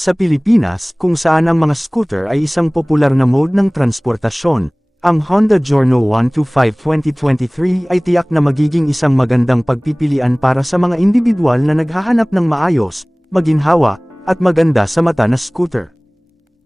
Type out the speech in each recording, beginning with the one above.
Sa Pilipinas, kung saan ang mga scooter ay isang popular na mode ng transportasyon, ang Honda Giorno 125 2023 ay tiyak na magiging isang magandang pagpipilian para sa mga individual na naghahanap ng maayos, maginhawa, at maganda sa mata na scooter.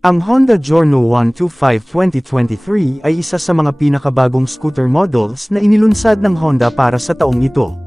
Ang Honda Giorno 125 2023 ay isa sa mga pinakabagong scooter models na inilunsad ng Honda para sa taong ito.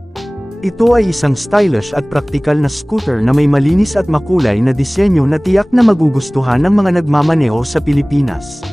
Ito ay isang stylish at praktikal na scooter na may malinis at makulay na disenyo na tiyak na magugustuhan ng mga nagmamaneho sa Pilipinas.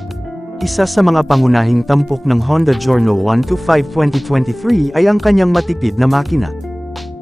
Isa sa mga pangunahing tampok ng Honda Giorno 125 2023 ay ang kanyang matipid na makina.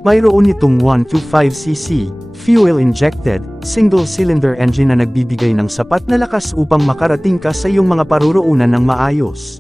Mayroon itong 125cc, fuel-injected, single-cylinder engine na nagbibigay ng sapat na lakas upang makarating ka sa iyong mga paruroonan ng maayos.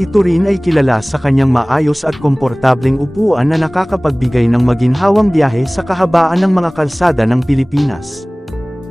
Ito rin ay kilala sa kanyang maayos at komportableng upuan na nakakapagbigay ng maginhawang biyahe sa kahabaan ng mga kalsada ng Pilipinas.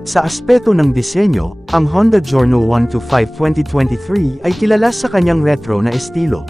Sa aspeto ng disenyo, ang Honda Giorno 125 2023 ay kilala sa kanyang retro na estilo.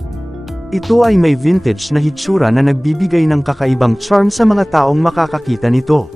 Ito ay may vintage na hitsura na nagbibigay ng kakaibang charm sa mga taong makakakita nito.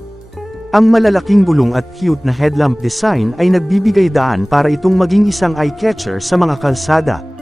Ang malalaking gulong at cute na headlamp design ay nagbibigay daan para itong maging isang eye-catcher sa mga kalsada.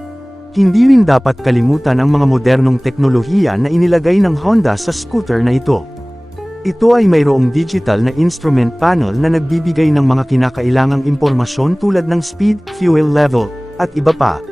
Hindi rin dapat kalimutan ang mga modernong teknolohiya na inilagay ng Honda sa scooter na ito. Ito ay mayroong digital na instrument panel na nagbibigay ng mga kinakailangang impormasyon tulad ng speed, fuel level, at iba pa.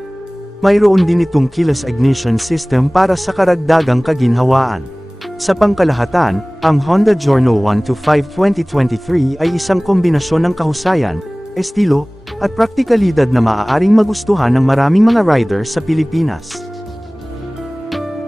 Mayroon din itong keyless ignition system para sa karagdagang kaginhawaan. Sa pangkalahatan, ang Honda Giorno 125 2023 ay isang kombinasyon ng kahusayan, estilo, at praktikalidad na maaaring magustuhan ng maraming mga rider sa Pilipinas.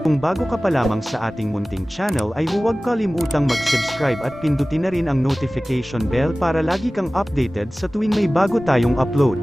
Kung bago ka pa lamang sa ating munting channel ay huwag kalimutang mag-subscribe at pindutin na rin ang notification bell para lagi kang updated sa tuwing may bago tayong upload.